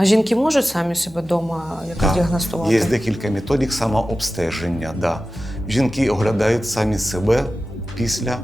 А жінки можуть самі себе вдома якось діагностувати? Є декілька методик самообстеження. Да. Жінки оглядають самі себе після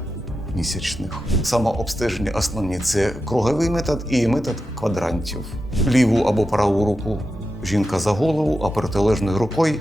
місячних. Самообстеження основні це круговий метод і метод квадрантів. Ліву або праву руку жінка за голову, а протилежною рукою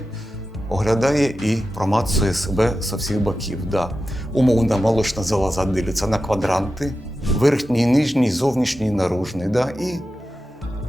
оглядає і промацує себе з всіх боків. Да. Умовна молочна залоза дивиться на квадранти, верхній, нижній, зовнішній, наружний. Да. І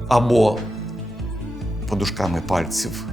або подушками пальців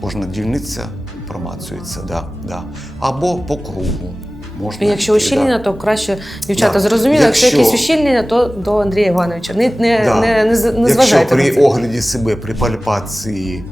кожна дільниця промацується, да, да. або по кругу. Можна Якщо йти, ущільнення, то краще дівчата Да. зрозуміли. Якщо, Якщо- якесь ущільнення, то до Андрія Івановича. Не, не, Да. не, не, не Якщо при на це. огляді себе, при пальпації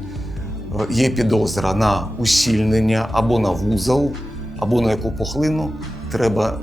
е, є підозра на ущільнення або на вузол, або на яку пухлину, треба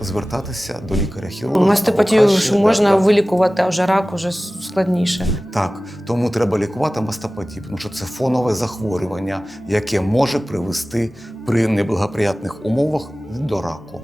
звертатися до лікаря-хірурга. Мастопатію ж можна да. вилікувати, а вже рак уже складніше. Так, тому треба лікувати мастопатію, тому що це фонове захворювання, яке може привести при неблагоприятних умовах до раку.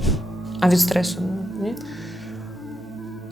А від стресу ні?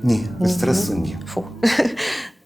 Ні, від стресу ні. Фух.